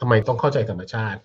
ทำไมต้องเข้าใจธรรมชาติ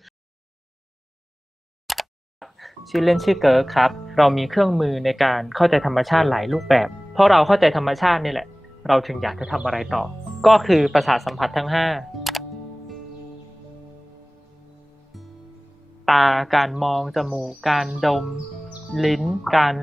ชื่อเล่นชื่อเกิร์กครับ เรามีเครื่องมือในการเข้าใจธรรมชาติหลายรูปแบบ เพราะเราเข้าใจธรรมชาตินี่แหละ เราถึงอยากจะทำอะไรต่อ ก็คือประสาทสัมผัสทั้ง 5 ตาการมองจมูก การดม ลิ้น การ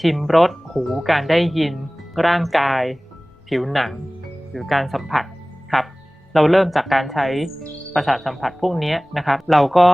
ชิมรสหูการได้ยิน ร่างกาย ผิวหนัง หรือการสัมผัสครับ เราเริ่มจากการใช้ประสาทสัมผัสพวกนี้นะครับ เราก็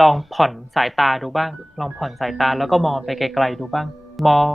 ลองผ่อนสายตาดูบ้าง ลองผ่อนสายตาแล้วก็มองไปไกลๆดูบ้าง มอง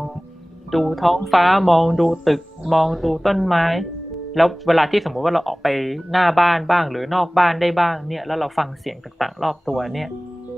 ดูท้องฟ้ามองดูตึก มองดูต้นไม้ แล้วเวลาที่สมมุติว่าเราออกไปหน้าบ้านบ้าง หรือนอกบ้านได้บ้างเนี่ยแล้วเราฟังเสียงต่างๆ รอบตัวเนี่ย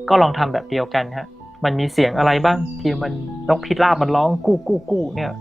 ก็ลองทำแบบเดียวกันฮะมันมีเสียงอะไรบ้างที่มันนกพิราบมันร้องกู้กู้กู้เนี่ย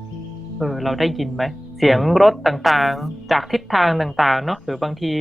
เออเราได้ยินไหม สียงรถต่างๆ จากทิศทางต่างๆ เนาะหรือบางที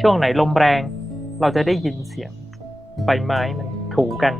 ช่วงไหนลมแรง เราจะได้ยินเสียงใบไม้มันถูกัน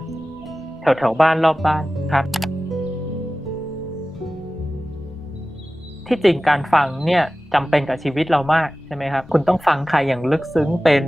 แถวๆบ้านรอบบ้านครับ ที่จริงการฟังเนี่ยจำเป็นกับชีวิตเรามากใช่ไหมครับ คุณต้องฟังใครอย่างลึกซึ้งเป็น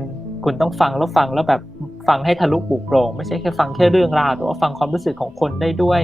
คุณต้องฟังแล้วฟังแล้วแบบฟังให้ทะลุปลุกโปร่งไม่ใช่แค่ฟังแค่เรื่องราวแต่ว่าฟังความรู้สึกของคนได้ด้วย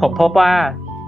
ผมพบว่า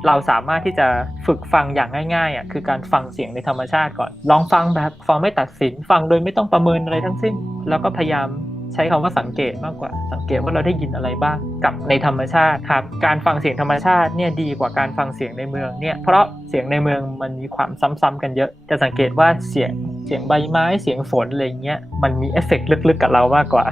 เราสามารถที่จะฝึกฟังอย่างง่ายๆอะคือการฟังเสียงในธรรมชาติก่อน ลองฟังแบบฟังไม่ตัดสิน ฟังโดยไม่ต้องประเมินอะไรทั้งสิ้น แล้วก็พยายามใช้คำว่าสังเกตมากกว่า สังเกตว่าเราได้ยินอะไรบ้างกับในธรรมชาติครับการฟังเสียงธรรมชาติเนี่ยดีกว่าการฟังเสียงในเมืองเนี่ยเพราะเสียงในเมืองมันมีความซ้ำๆกันเยอะ จะสังเกตว่าเสียงเสียงใบไม้เสียงฝนอะไรเงี้ยมันมีเอฟเฟกต์ลึกๆกับเรามากกว่า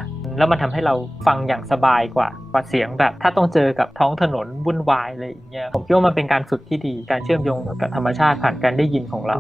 แล้วมันทำให้เราฟังอย่างสบายกว่ากว่าเสียงแบบ ถ้าต้องเจอกับท้องถนนวุ่นวายอะไรอย่างเงี้ยผมคิดว่ามันเป็นการฝึกที่ดี การเชื่อมโยงกับธรรมชาติผ่านการได้ยินของเรา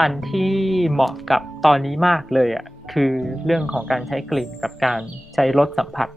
อันที่เหมาะกับตอนนี้มากเลยอะคือเรื่องของการใช้กลิ่นกับการใช้รสสัมผัส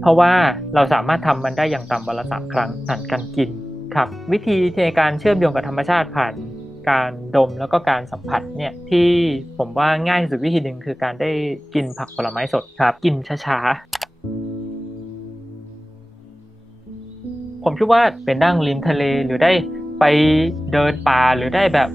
เพราะว่าเราสามารถทำมันได้อย่างต่ำวันละสามครั้งผ่านการกินครับ วิธีในการเชื่อมโยงกับธรรมชาติผ่าน การดมแล้วก็การสัมผัสเนี่ยที่ผมว่าง่ายที่สุดวิธีหนึ่งคือการได้กินผักผลไม้สดครับ กินช้าๆ ผมคิดว่าเป็นนั่งริมทะเลหรือได้ไปเดินป่าหรือได้แบบ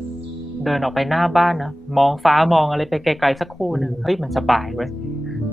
เดินออกไปหน้าบ้านนะมองฟ้ามองอะไรไปไกลๆสักครู่หนึ่งเฮ้ยมันสบายเว้ย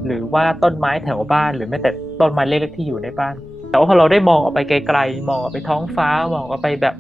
หรือว่าต้นไม้แถวบ้าน หรือแม้แต่ต้นไม้เล็กๆที่อยู่ในบ้าน แต่ว่าพอเราได้มองออกไปไกลๆมองออกไปท้องฟ้ามองออกไปแบบ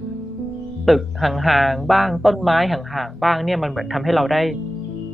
ตึกห่างๆบ้างต้นไม้ห่างๆบ้างเนี่ยมันเหมือนทำให้เราได้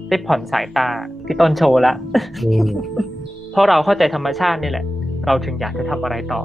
ได้ผ่อนสายตาพี่ต้นโชว์ละอืมเพราะเราเข้าใจธรรมชาตินี่แหละ เราถึงอยากจะทำอะไรต่อ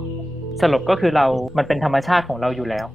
สรุปก็คือเรามันเป็นธรรมชาติของเราอยู่แล้ว